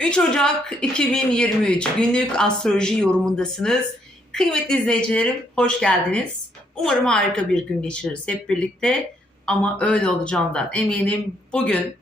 3 Ocak 2023 günlük astroloji yorumundasınız. Kıymetli izleyicilerim hoş geldiniz. Umarım harika bir gün geçiririz hep birlikte ama öyle olacağından eminim bugün.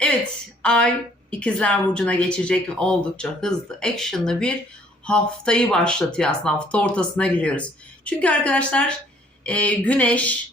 Evet ay ikizler burcuna geçecek oldukça hızlı, actionlı bir haftayı başlatıyor aslında hafta ortasına giriyoruz. Çünkü arkadaşlar e, Güneş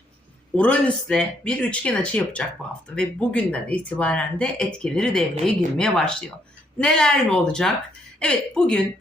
Uranüs'le bir üçgen açı yapacak bu hafta ve bugünden itibaren de etkileri devreye girmeye başlıyor. Neler mi olacak? Evet bugün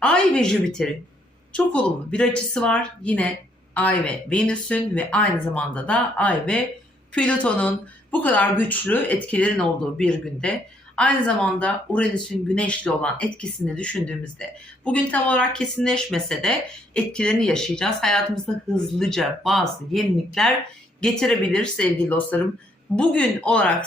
Ay ve Jüpiter'in çok olumlu bir açısı var. Yine Ay ve Venüs'ün ve aynı zamanda da Ay ve Plüton'un bu kadar güçlü etkilerin olduğu bir günde aynı zamanda Uranüs'ün güneşli olan etkisini düşündüğümüzde bugün tam olarak kesinleşmese de etkilerini yaşayacağız. Hayatımızda hızlıca bazı yenilikler getirebilir sevgili dostlarım. Bugün olarak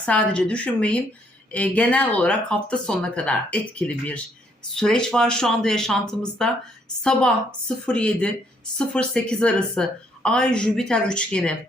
sadece düşünmeyin. E, genel olarak hafta sonuna kadar etkili bir süreç var şu anda yaşantımızda. Sabah 07-08 arası Ay Jüpiter üçgeni.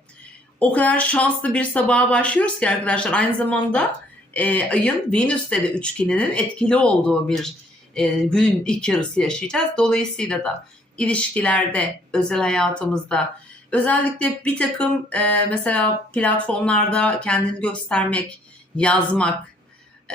O kadar şanslı bir sabaha başlıyoruz ki arkadaşlar aynı zamanda e, ayın Venüs'te de üçgeninin etkili olduğu bir e, günün ilk yarısı yaşayacağız. Dolayısıyla da ilişkilerde, özel hayatımızda özellikle bir takım e, mesela platformlarda kendini göstermek, yazmak,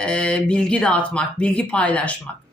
e, bilgi dağıtmak, bilgi paylaşmak.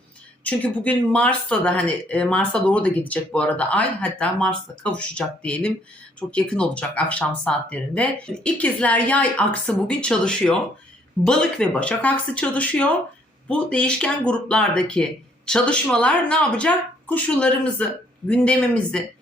Çünkü bugün Mars'ta da hani e, Mars'a doğru da gidecek bu arada ay hatta Mars'la kavuşacak diyelim. Çok yakın olacak akşam saatlerinde. İkizler yay aksı bugün çalışıyor. Balık ve Başak aksı çalışıyor. Bu değişken gruplardaki çalışmalar ne yapacak? Koşullarımızı, gündemimizi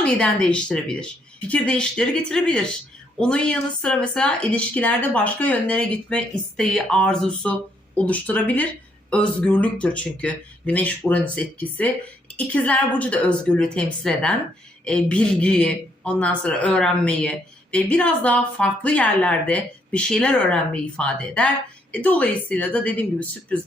aniden değiştirebilir. Fikir değişikleri getirebilir. Onun yanı sıra mesela ilişkilerde başka yönlere gitme isteği, arzusu oluşturabilir. Özgürlüktür çünkü Güneş Uranüs etkisi. İkizler Burcu da özgürlüğü temsil eden e, bilgiyi, ondan sonra öğrenmeyi ve biraz daha farklı yerlerde bir şeyler öğrenmeyi ifade eder. E, dolayısıyla da dediğim gibi sürpriz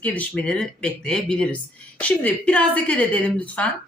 gelişmeleri bekleyebiliriz. Şimdi biraz dikkat edelim lütfen.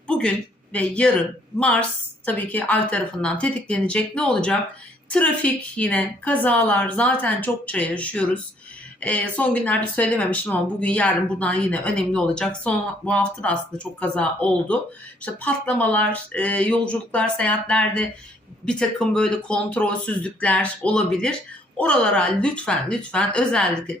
Bugün ve yarın Mars tabii ki ay tarafından tetiklenecek. Ne olacak? Trafik yine kazalar zaten çokça yaşıyoruz. E, son günlerde söylememiştim ama bugün yarın buradan yine önemli olacak. Son bu hafta da aslında çok kaza oldu. İşte patlamalar, e, yolculuklar, seyahatlerde bir takım böyle kontrolsüzlükler olabilir. Oralara lütfen lütfen özellikle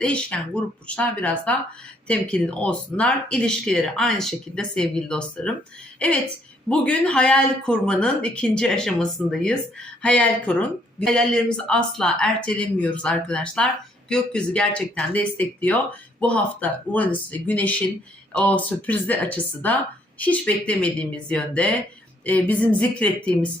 değişken grup burçlar biraz daha temkinli olsunlar. İlişkileri aynı şekilde sevgili dostlarım. Evet bugün hayal kurmanın ikinci aşamasındayız. Hayal kurun. Hayallerimizi asla ertelemiyoruz arkadaşlar. Gökyüzü gerçekten destekliyor. Bu hafta Uranüs ve Güneş'in o sürprizli açısı da hiç beklemediğimiz yönde e, bizim zikrettiğimiz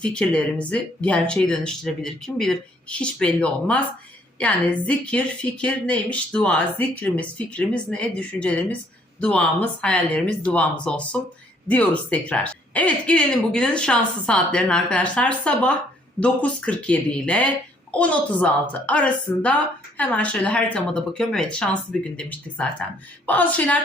fikirlerimizi gerçeğe dönüştürebilir. Kim bilir hiç belli olmaz. Yani zikir, fikir neymiş? Dua. Zikrimiz, fikrimiz ne? Düşüncelerimiz, duamız, hayallerimiz, duamız olsun diyoruz tekrar. Evet gelelim bugünün şanslı saatlerine arkadaşlar. Sabah 9.47 ile 10.36 arasında hemen şöyle haritama da bakıyorum. Evet şanslı bir gün demiştik zaten. Bazı şeyler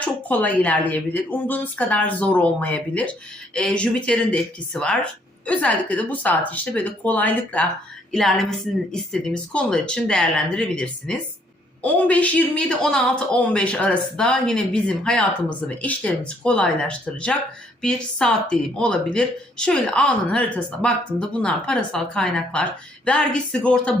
çok kolay ilerleyebilir. Umduğunuz kadar zor olmayabilir. E, Jüpiter'in de etkisi var. Özellikle de bu saat işte böyle kolaylıkla ilerlemesini istediğimiz konular için değerlendirebilirsiniz. 15-27-16-15 arası da yine bizim hayatımızı ve işlerimizi kolaylaştıracak bir saat dilimi olabilir. Şöyle anın haritasına baktığımda bunlar parasal kaynaklar, vergi, sigorta,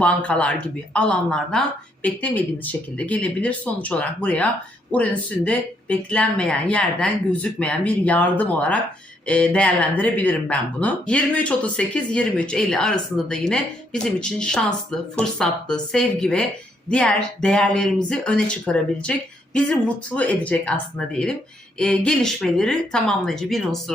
bankalar gibi alanlardan beklemediğimiz şekilde gelebilir. Sonuç olarak buraya Uranüs'ün de beklenmeyen yerden gözükmeyen bir yardım olarak e, değerlendirebilirim ben bunu. 23.38-23.50 arasında da yine bizim için şanslı, fırsatlı, sevgi ve diğer değerlerimizi öne çıkarabilecek, bizi mutlu edecek aslında diyelim e, gelişmeleri tamamlayıcı bir unsur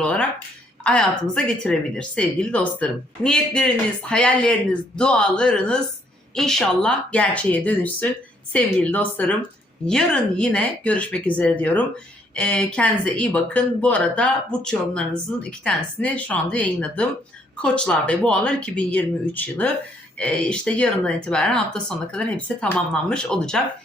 olarak hayatımıza getirebilir sevgili dostlarım. Niyetleriniz, hayalleriniz, dualarınız inşallah gerçeğe dönüşsün sevgili dostlarım. Yarın yine görüşmek üzere diyorum. E, kendinize iyi bakın. Bu arada bu yorumlarınızın iki tanesini şu anda yayınladım. Koçlar ve Boğalar 2023 yılı e, işte yarından itibaren hafta sonuna kadar hepsi tamamlanmış olacak.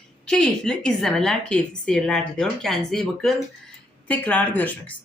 Keyifli izlemeler, keyifli seyirler diliyorum. Kendinize iyi bakın. Tekrar görüşmek üzere.